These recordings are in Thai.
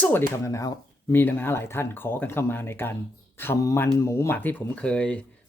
สวัสดีครับนานามีนานาหลายท่านขอกันเข้ามาในการทำมันหมูหมักที่ผมเคย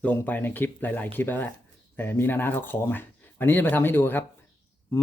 ลงไปในคลิปหลาย ๆ คลิปแล้วแหละ แต่มีนานาเขาขอมา วันนี้จะไปทำให้ดูครับ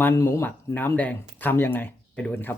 มันหมูหมักน้ำแดงทำยังไงไปดูกันครับ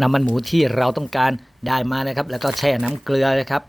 น้ำมันหมูที่เราต้องการได้มานะครับ แล้วก็แช่น้ำเกลือนะครับ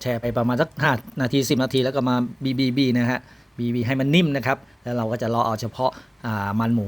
แช่ไปประมาณสักห้านาที10นาทีแล้วก็มาบีบีบีนะฮะบีบีให้มันนิ่มนะครับ แล้วเราก็จะรอเอาเฉพาะามันหมู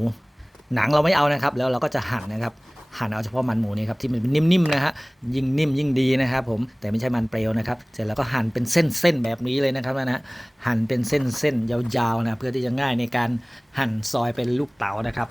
หนังเราไม่เอานะครับ แล้วเราก็จะหั่นนะครับหั่นเอาเฉพาะมันหมูนี่ครับที่มันนิ่มๆนะฮะยิ่งนิ่มยิ่งดีนะครับผมแต่ไม่ใช่มันเปลวนะครับ เสร็จแล้วก็หั่นเป็นเส้นๆแบบนี้เลยนะครับนะฮะหั่นเป็นเส้นๆยาวๆนะเพื่อที่จะง่ายในการหั่นซอยเป็นลูกเต๋านะครับ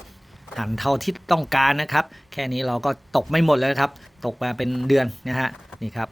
หั่นเท่าที่ต้องการนะครับ แค่นี้เราก็ตกไม่หมดแล้วครับ ตกมาเป็นเดือนนะฮะนี่ครับ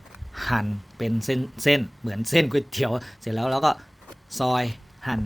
หั่นเป็นเส้นเส้นเหมือนเส้นก๋วยเตี๋ยว เสร็จแล้วเราก็ซอยหั่น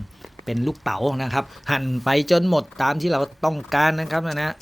เป็นลูกเต๋านะครับ หั่นไปจนหมดตามที่เราต้องการนะครับนะ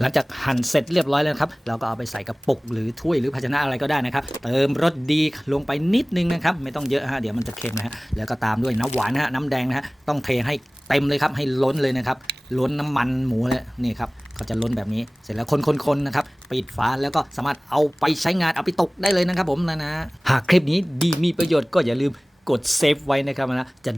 หลังจากหั่นเสร็จเรียบร้อยแล้วครับ เราก็เอาไปใส่กระปุกหรือถ้วยหรือภาชนะอะไรก็ได้นะครับ เติมรสดีลงไปนิดนึงนะครับ ไม่ต้องเยอะฮะเดี๋ยวมันจะเค็มนะฮะแล้วก็ตามด้วยน้ำหวานนะฮะน้ำแดงนะฮะต้องเทให้เต็มเลยครับให้ล้นเลยนะครับ ล้นน้ำมันหมูเลยนี่ครับก็จะล้นแบบนี้เสร็จแล้วคนๆๆนะครับปิดฝาแล้วก็สามารถเอาไปใช้งานเอาไปตกได้เลยนะครับ ผมนะนะหากคลิปนี้ดีมีประโยชน์ก็อย่าลืมกดเซฟไว้นะครับนะจะ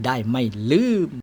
ได้ไม่ลืม